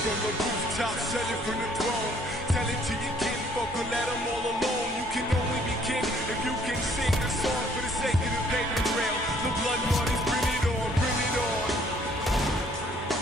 from the rooftop, selling from the throne. Tell it to your fuck or let them all alone. You can only be king if you can sing the song for the sake of the paper trail. The blood money's bring it on, bring it on.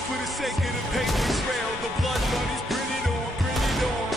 For the sake of the paper trail, the blood money's bring it on, bring it on.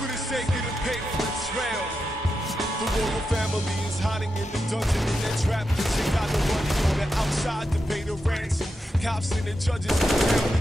For the sake of the paper trail. The royal family is hiding in the dungeon and they're trapped. They got the money on the outside to pay the ransom. Cops and the judges in the town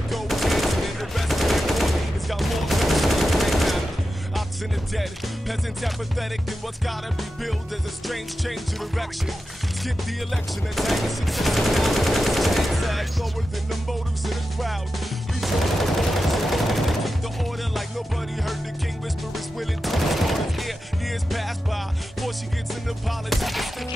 In the dead, peasants apathetic and what's gotta be built as a strange change of direction. Skip the election and tag a successful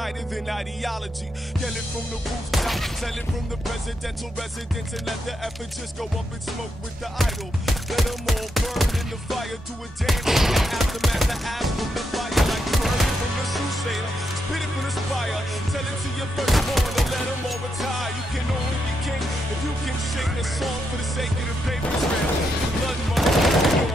lighter than ideology. Yelling from the rooftop, it from the presidential residence, and let the effort just go up in smoke with the idol. Let them all burn in the fire, do a dance. Aftermath, the ash from the fire, like burning from the soothsayer. Spit it from the spire, tell it to your firstborn, and let them all retire. You can only be king if you can sing a song for the sake of the paper trail. Blood money,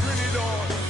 print it on, it.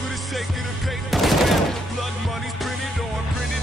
For the sake of the paper trail, blood money's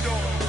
on.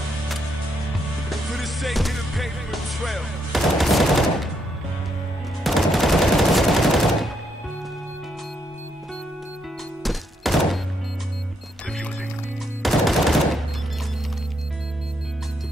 For the sake of the paper trail.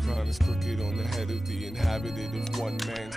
Crown is crooked on the head of the of one man's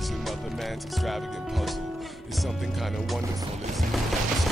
is another man's extravagant puzzle. It's something kind of wonderful, isn't it?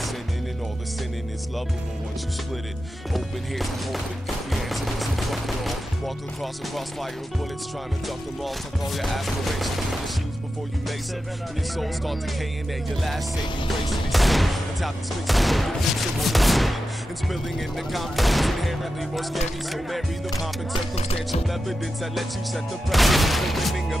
Sinning and all the sinning is lovable once you split it. Open, the hope it. The answer is you fuck it all. Walk across a crossfire of bullets trying to duck them all. Tuck all your aspirations in your shoes before you lace them. When your soul starts decaying at your last saving grace, it is sin. That's how this makes you invincible to sin. And spilling in the complex inherently more scary. So marry the pomp and circumstantial evidence that lets you set the precedent for winning a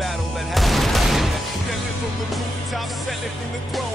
battle that happened. Yelling from the rooftop, selling from the throne.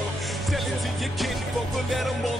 Tell it to your kinfolk, but let them all.